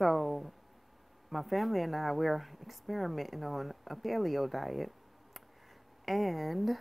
So, my family and I, we're experimenting on a paleo diet. And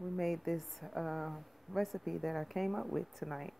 we made this uh, recipe that I came up with tonight.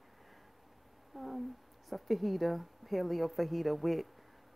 Um, it's a fajita, paleo fajita with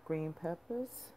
green peppers,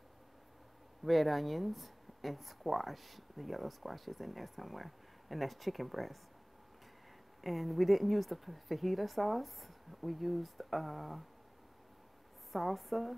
red onions, and squash. The yellow squash is in there somewhere. And that's chicken breast. And we didn't use the fajita sauce. We used uh, salsa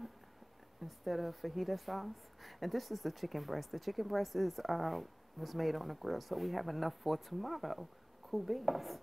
instead of fajita sauce. And this is the chicken breast. The chicken breast is uh, was made on a grill, so we have enough for tomorrow. Cool beans,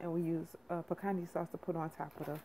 and we use uh, picante sauce to put on top of the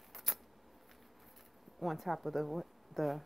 on top of the the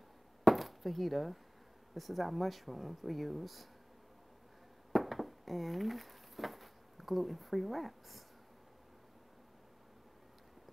fajita. This is our mushrooms we use, and gluten-free wraps.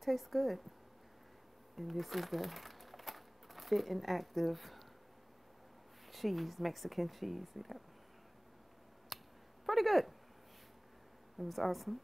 Tastes good, and this is the fit and active cheese, Mexican cheese. Yeah. Pretty good. It was awesome.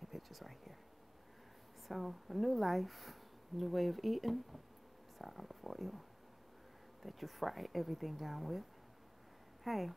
Taking pictures right here. So, a new life, new way of eating. It's olive oil that you fry everything down with. Hey,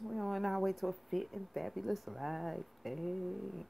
we're on our way to a fit and fabulous life. Hey.